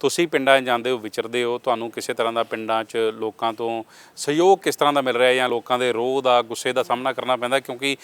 ਤੁਸੀਂ ਪਿੰਡਾਂ 'ਚ ਜਾਂਦੇ ਹੋ ਵਿਚਰਦੇ ਹੋ ਤੁਹਾਨੂੰ ਕਿਸੇ ਤਰ੍ਹਾਂ ਦਾ ਪਿੰਡਾਂ 'ਚ ਲੋਕਾਂ ਤੋਂ ਸਹਿਯੋਗ ਕਿਸ ਤਰ੍ਹਾਂ ਦਾ ਮਿਲ ਰਿਹਾ ਜਾਂ ਲੋਕਾਂ ਦੇ ਰੋਹ ਦਾ ਗੁੱਸੇ ਦਾ ਸਾਹਮਣਾ ਕਰਨਾ ਪੈਂਦਾ? ਕਿਉਂਕਿ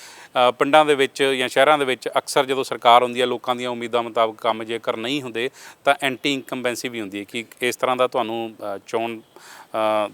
ਪਿੰਡਾਂ ਦੇ ਵਿੱਚ ਜਾਂ ਸ਼ਹਿਰਾਂ ਦੇ ਵਿੱਚ ਅਕਸਰ ਜਦੋਂ ਸਰਕਾਰ ਹੁੰਦੀ ਹੈ ਲੋਕਾਂ ਦੀਆਂ ਉਮੀਦਾਂ ਮੁਤਾਬਕ ਕੰਮ ਜੇਕਰ ਨਹੀਂ ਹੁੰਦੇ ਤਾਂ ਐਂਟੀ ਇਨਕੰਬੈਂਸੀ ਵੀ ਹੁੰਦੀ ਹੈ। ਕਿ ਇਸ ਤਰ੍ਹਾਂ ਦਾ ਤੁਹਾਨੂੰ ਚੋਣ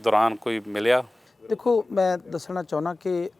ਦੌਰਾਨ ਕੋਈ ਮਿਲਿਆ? ਦੇਖੋ ਮੈਂ ਦੱਸਣਾ ਚਾਹੁੰਦਾ ਕਿ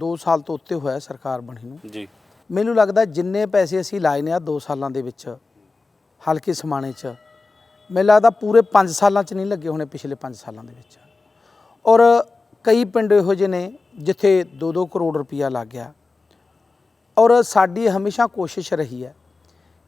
2 ਸਾਲ ਤੋਂ ਉੱਤੇ ਹੋਇਆ ਸਰਕਾਰ ਬਣੀ ਨੂੰ। ਜੀ। ਮੈਨੂੰ ਲੱਗਦਾ ਜਿੰਨੇ ਪੈਸੇ ਅਸੀਂ ਲਾਏ ਨੇ ਆ 2 ਸਾਲਾਂ ਦੇ ਵਿੱਚ ਹਲਕੇ ਸਮਾਣੇ 'ਚ ਮੈਨੂੰ ਲੱਗਦਾ ਪੂਰੇ 5 ਸਾਲਾਂ 'ਚ ਨਹੀਂ ਲੱਗੇ ਹੋਣੇ ਪਿਛਲੇ 5 ਸਾਲਾਂ ਦੇ ਵਿੱਚ। ਔਰ ਕਈ ਪਿੰਡ ਇਹੋ ਜਿਹੇ ਨੇ ਜਿੱਥੇ 2-2 ਕਰੋੜ ਰੁਪਇਆ ਲੱਗ ਗਿਆ। ਔਰ ਸਾਡੀ ਹਮੇਸ਼ਾ ਕੋਸ਼ਿਸ਼ ਰਹੀ ਹੈ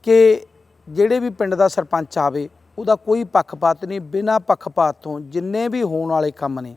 ਕਿ ਜਿਹੜੇ ਵੀ ਪਿੰਡ ਦਾ ਸਰਪੰਚ ਆਵੇ, ਉਹਦਾ ਕੋਈ ਪੱਖਪਾਤ ਨਹੀਂ, ਬਿਨਾਂ ਪੱਖਪਾਤ ਤੋਂ ਜਿੰਨੇ ਵੀ ਹੋਣ ਵਾਲੇ ਕੰਮ ਨੇ,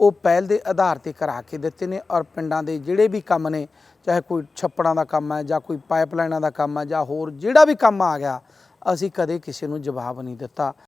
ਉਹ ਪਹਿਲ ਦੇ ਆਧਾਰ ਤੇ ਕਰਾ ਕੇ ਦਿੱਤੇ ਨੇ। ਔਰ ਪਿੰਡਾਂ ਦੇ ਜਿਹੜੇ ਵੀ ਕੰਮ ਨੇ, ਚਾਹੇ ਕੋਈ ਛੱਪੜਾਂ ਦਾ ਕੰਮ ਹੈ ਜਾਂ ਕੋਈ ਪਾਈਪਲਾਈਨਾਂ ਦਾ ਕੰਮ ਹੈ ਜਾਂ ਹੋਰ ਜਿਹੜਾ ਵੀ ਕੰਮ ਆ ਗਿਆ ਅਸੀਂ ਕਦੇ ਕਿਸੇ ਨੂੰ ਜਵਾਬ ਨਹੀਂ ਦਿੱਤਾ।